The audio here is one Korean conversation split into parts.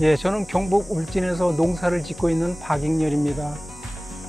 예, 저는 경북 울진에서 농사를 짓고 있는 박익렬입니다.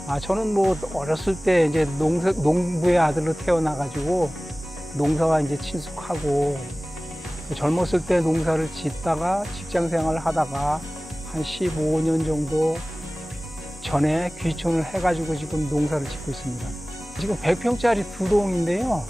아, 저는 뭐 어렸을 때 이제 농사, 농부의 아들로 태어나가지고 농사와 이제 친숙하고 젊었을 때 농사를 짓다가 직장 생활을 하다가 한 15년 정도 전에 귀촌을 해가지고 지금 농사를 짓고 있습니다. 지금 100평짜리 두 동인데요.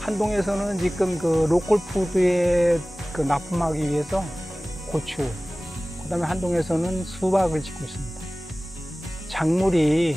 한 동에서는 지금 그 로컬 푸드에 그 납품하기 위해서 고추, 그 다음에 한 동에서는 수박을 짓고 있습니다. 작물이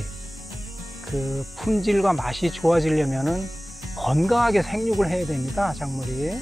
그 품질과 맛이 좋아지려면은 건강하게 생육을 해야 됩니다, 작물이.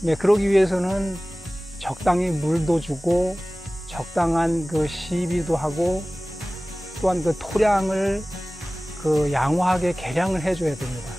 네, 그러기 위해서는 적당히 물도 주고 적당한 그 시비도 하고 또한 그 토량을 그 양호하게 개량을 해줘야 됩니다.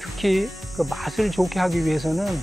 특히 그 맛을 좋게 하기 위해서는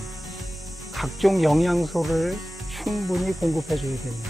각종 영양소를 충분히 공급해 줘야 됩니다.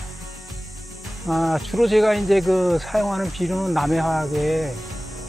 아, 주로 제가 이제 그 사용하는 비료는 남해화학의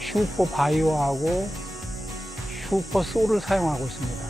슈퍼 바이오하고 슈퍼 소를 사용하고 있습니다.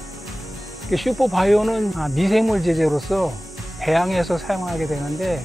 그 슈퍼 바이오는 아, 미생물 제제로서 배양해서 사용하게 되는데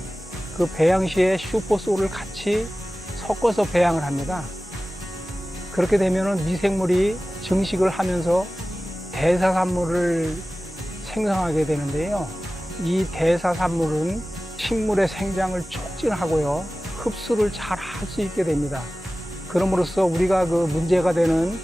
그 배양 시에 슈퍼 소를 같이 섞어서 배양을 합니다. 그렇게 되면은 미생물이 증식을 하면서 대사산물을 생성하게 되는데요. 이 대사산물은 식물의 생장을 촉진하고요. 흡수를 잘 할 수 있게 됩니다. 그럼으로써 우리가 그 문제가 되는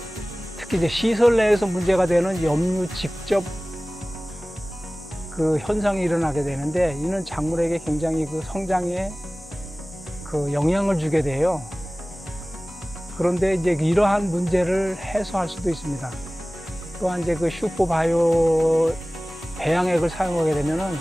특히 이제 시설 내에서 문제가 되는 염류 직접 그 현상이 일어나게 되는데 이는 작물에게 굉장히 그 성장에 그 영향을 주게 돼요. 그런데 이제 이러한 문제를 해소할 수도 있습니다. 또한 이제 그 슈퍼바이오 배양액을 사용하게 되면은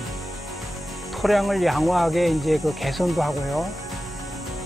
토량을 양호하게 이제 그 개선도 하고요.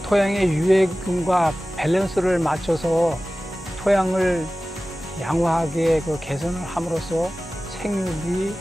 토양의 유해균과 밸런스를 맞춰서 토양을 양호하게 그 개선을 함으로써 생육이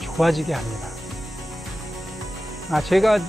좋아지게 합니다. 아, 제가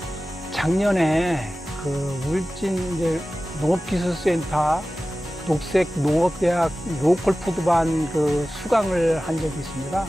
작년에 그 울진 이제 농업기술센터 녹색 농업대학 로컬 푸드반 그 수강을 한 적이 있습니다.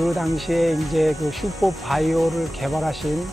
그 당시에 이제 그 슈퍼 바이오를 개발하신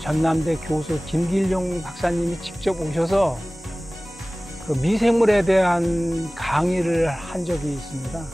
전남대 교수 김길용 박사님이 직접 오셔서 그 미생물에 대한 강의를 한 적이 있습니다.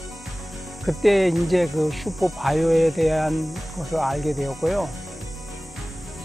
그때 이제 그 슈퍼 바이오에 대한 것을 알게 되었고요.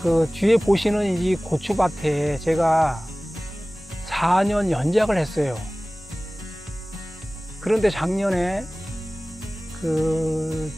그 뒤에 보시는 이 고추밭에 제가 4년 연작을 했어요. 그런데 작년에 그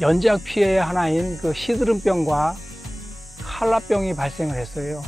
연작 피해 하나인 그 시드름병과 칼라병이 발생을 했어요.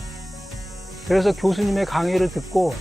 그래서 교수님의 강의를 듣고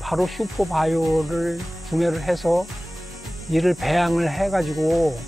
바로 슈퍼바이오를 구매를 해서 이를 배양을 해가지고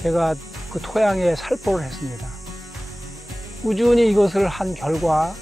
제가 그 토양에 살포를 했습니다. 꾸준히 이것을 한 결과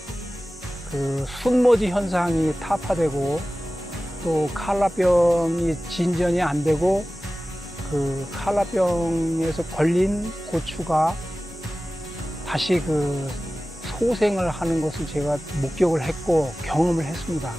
그 순모지 현상이 타파되고 또 칼라병이 진전이 안 되고 그 칼라병에서 걸린 고추가 다시 그 소생을 하는 것을 제가 목격을 했고 경험을 했습니다.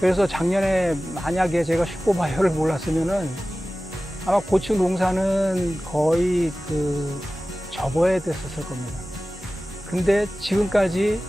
그래서 작년에 만약에 제가 슈퍼바이오를 몰랐으면은 아마 고추 농사는 거의 그 접어야 됐었을 겁니다. 근데 지금까지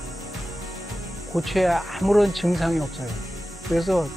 고추에 아무런 증상이 없어요. 그래서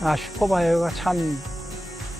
아, 슈퍼바이오가 참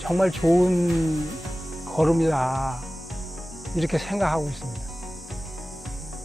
정말 좋은 걸음이다. 이렇게 생각하고 있습니다.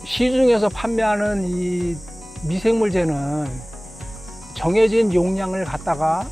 시중에서 판매하는 이 미생물제는 정해진 용량을 갖다가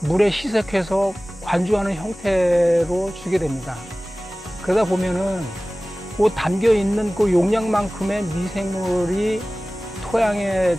물에 희석해서 관주하는 형태로 주게 됩니다. 그러다 보면은 그 담겨 있는 그 용량만큼의 미생물이 토양에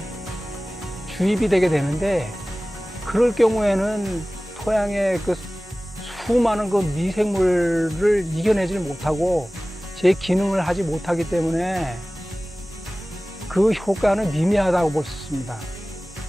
주입이 되게 되는데 그럴 경우에는 토양의 그 수많은 그 미생물을 이겨내질 못하고 제 기능을 하지 못하기 때문에 그 효과는 미미하다고 볼 수 있습니다.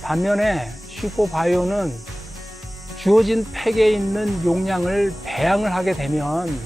반면에 슈퍼바이오는 주어진 팩에 있는 용량을 배양을 하게 되면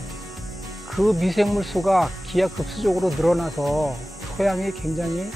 그 미생물 수가 기하급수적으로 늘어나서 토양이 굉장히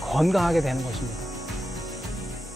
건강하게 되는 것입니다.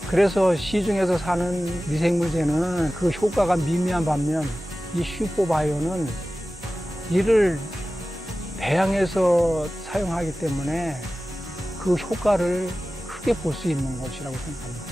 그래서 시중에서 사는 미생물제는 그 효과가 미미한 반면 이 슈퍼바이오는 이를 배양해서 사용하기 때문에 그 효과를 크게 볼 수 있는 것이라고 생각합니다.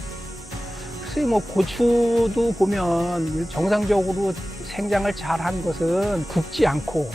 글쎄 뭐 고추도 보면 정상적으로 생장을 잘 한 것은 굵지 않고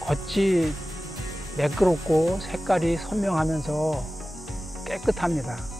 겉이 매끄럽고 색깔이 선명하면서 깨끗합니다.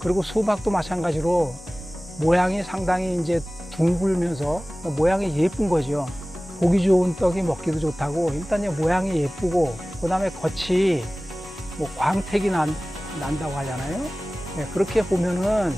그리고 수박도 마찬가지로 모양이 상당히 이제 둥글면서 모양이 예쁜 거죠. 보기 좋은 떡이 먹기도 좋다고 일단 이 모양이 예쁘고 그 다음에 겉이 뭐 광택이 난, 난다고 하잖아요. 네, 그렇게 보면은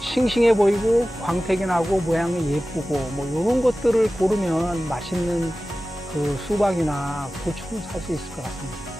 싱싱해 보이고 광택이 나고 모양이 예쁘고 뭐 이런 것들을 고르면 맛있는 그 수박이나 고추를 살 수 있을 것 같습니다.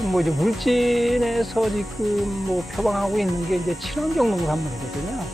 뭐 이제 물진에서 지금 뭐 표방하고 있는 게 이제 친환경 농산물이거든요.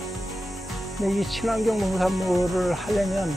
근데 이 친환경 농산물을 하려면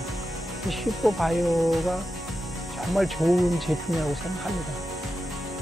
이 슈퍼바이오가 정말 좋은 제품이라고 생각합니다.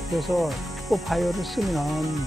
그래서 슈퍼바이오를 쓰면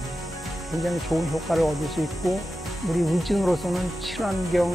굉장히 좋은 효과를 얻을 수 있고 우리 울진으로서는 친환경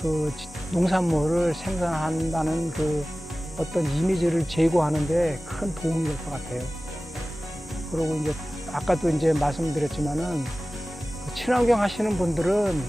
그 지- 농산물을 생산한다는 그 어떤 이미지를 제고하는데 큰 도움이 될 것 같아요. 그리고 이제 아까도 이제 말씀드렸지만은 그 친환경 하시는 분들은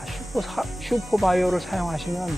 아, 슈퍼 사- 슈퍼바이오를 사용하시면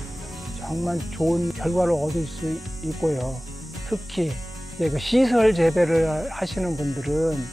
정말 좋은 결과를 얻을 수 있고요. 특히 이제 그 시설 재배를 하시는 분들은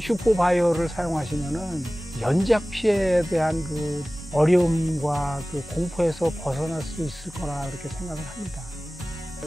슈퍼바이오를 사용하시면은 연작 피해에 대한 그 어려움과 그 공포에서 벗어날 수 있을 거라 그렇게 생각을 합니다.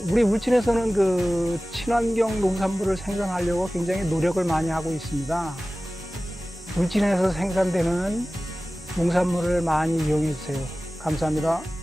우리 울진에서는 그 친환경 농산물을 생산하려고 굉장히 노력을 많이 하고 있습니다. 울진에서 생산되는 농산물을 많이 이용해 주세요. 감사합니다.